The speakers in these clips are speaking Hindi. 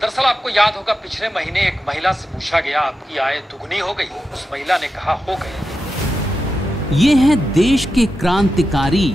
दरअसल आपको याद होगा पिछले महीने एक महिला से पूछा गया आपकी आय दुगनी हो गई। उस महिला ने कहा हो गई। ये है देश के क्रांतिकारी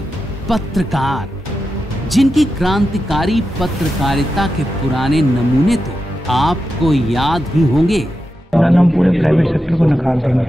पत्रकार जिनकी क्रांतिकारी पत्रकारिता के पुराने नमूने तो आपको याद ही होंगे। हम पूरे प्राइवेट सेक्टर को नकार देंगे।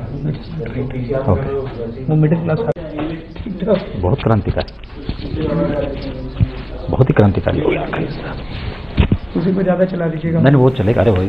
वो मिडिल क्लास बहुत क्रांतिकारी। बहुत ही क्रांतिकारी। हो गया उसी को ज़्यादा चला दीजिएगा नहीं नहीं, वो चलेगा अरे वही।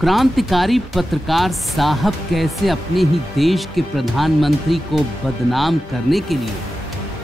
क्रांतिकारी पत्रकार साहब कैसे अपने ही देश के प्रधानमंत्री को बदनाम करने के लिए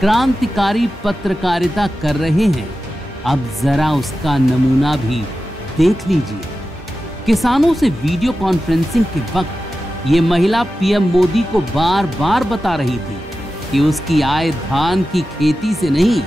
क्रांतिकारी पत्रकारिता कर रहे हैं? अब जरा उसका नमूना भी देख लीजिए। किसानों से वीडियो कॉन्फ्रेंसिंग के वक्त ये महिला पीएम मोदी को बार बार बता रही थी कि उसकी आय धान की खेती से नहीं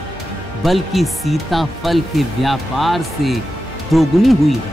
बल्कि सीताफल के व्यापार से दोगुनी हुई है।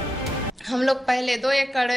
हम लोग पहले दो एकड़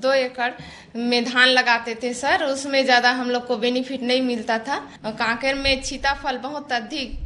दो एकड़ में धान लगाते थे, सर। उसमें ज़्यादा हम लोग को बेनिफिट नहीं मिलता था। और कांकेर में सीताफल बहुत अधिक,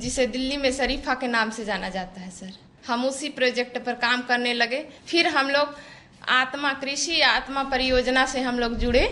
जिसे दिल्ली में शरीफा के नाम से जाना जाता है, सर। हम उसी प्रोजेक्ट पर काम करने लगे। फिर हम लोग आत्मा कृषि, आत्मा परियोजना से हम लोग जुड़े।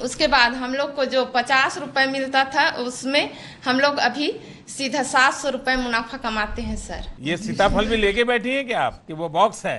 उसके बाद हम लोग को जो पचास रुपए मिलता था, उसमें हम लोग अभी सीधा सात सौ रुपए मुनाफा कमाते हैं सर। ये सीताफल भी लेके बैठी है क्या आप? कि वो बॉक्स है?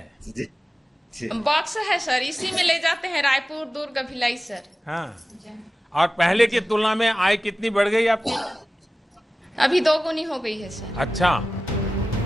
बॉक्स है सर। इसी में ले जाते हैं रायपुर दुर्ग भिलाई सर। हाँ। और पहले की तुलना में आय कितनी बढ़ गई आपकी? अभी दो गुनी हो गई है सर। अच्छा।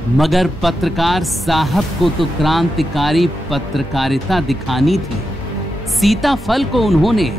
मगर पत्रकार साहब को तो क्रांतिकारी पत्रकारिता दिखानी थी। सीताफल को उन्होंने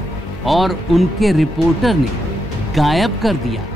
और उनके रिपोर्टर ने गायब कर दिया।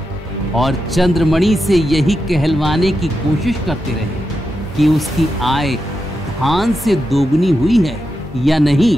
और चंद्रमणि से यही कहलवाने की कोशिश करते रहे कि उसकी आय धान से दोगुनी हुई है या नहीं।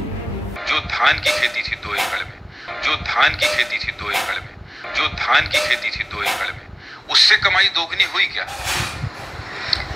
जो धान की खेती थी दो एकड़ में जो धान की खेती थी दो एकड़ में जो धान की खेती थी दो एकड़ में उससे कमाई दोगुनी हुई क्या?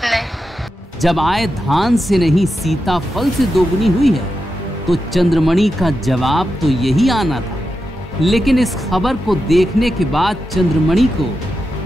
नहीं। जब आय धान से नहीं सीताफल से दोगुनी हुई है तो चंद्रमणि का जवाब तो यही आना था। लेकिन इस खबर को देखने के बाद चंद्रमणि को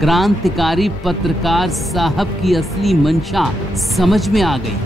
क्रांतिकारी पत्रकार साहब की असली मंशा समझ में आ गई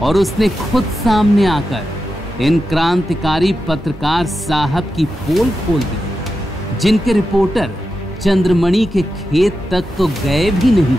और उसने खुद सामने आकर इन क्रांतिकारी पत्रकार साहब की पोल खोल दी। जिनके रिपोर्टर चंद्रमणि के खेत तक तो गए भी नहीं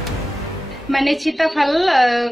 मैंने सीताफल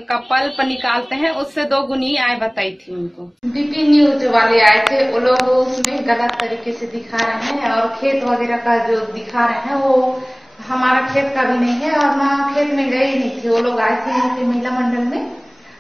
का पल्प निकालते हैं, उससे दो गुनी आय बताई थी उनको। बीपी न्यूज़ वाले आए थे, वो लोग उसमें गलत तरीके से दिखा रहे हैं और खेत वगैरह का जो दिखा रहे हैं, वो हमारा खेत का भी नहीं है और वहाँ खेत में गई नहीं थी। वो लोग आए थे यहाँ पे महिला मंडल में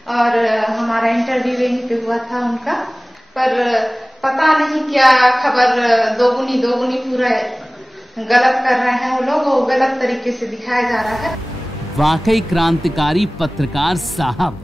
और हमारा इंटरव्यू यहीं पे हुआ था उनका। पर पता नहीं क्या खबर दोगुनी दोगुनी पूरा गलत कर रहे हैं वो लोग, वो गलत तरीके से दिखाया जा रहा है। वाकई क्रांतिकारी पत्रकार साहब,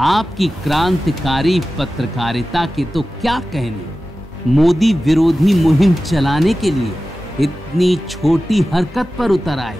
आपकी क्रांतिकारी पत्रकारिता के तो क्या कहने? मोदी विरोधी मुहिम चलाने के लिए इतनी छोटी हरकत पर उतर आए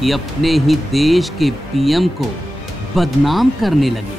कि अपने ही देश के पीएम को बदनाम करने लगे।